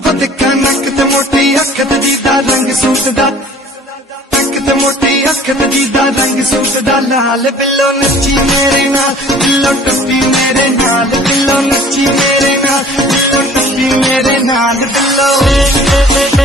ਉਹ ਦੇਖਾਂ ਨੱਕ ਤੇ ਮੋਟੀ ਅੱਖ ਤੇ ਜੀਦਾ ਰੰਗ ਸੂਟ ਦਾ ਨੱਕ ਤੇ ਮੋਟੀ ਅੱਖ ਤੇ ਜੀਦਾ ਰੰਗ ਸੂਟ ਦਾ ਲਾਲ ਬਿੱਲੋ ਨੱਚੀ ਮੇਰੇ ਨਾਲ ਬਿੱਲੋ ਟੱਪੀ ਮੇਰੇ ਨਾਲ ਬਿੱਲੋ ਨੱਚੀ ਮੇਰੇ ਨਾਲ ਬਿੱਲੋ ਟੱਪੀ ਮੇਰੇ ਨਾਲ ਬਿੱਲੋ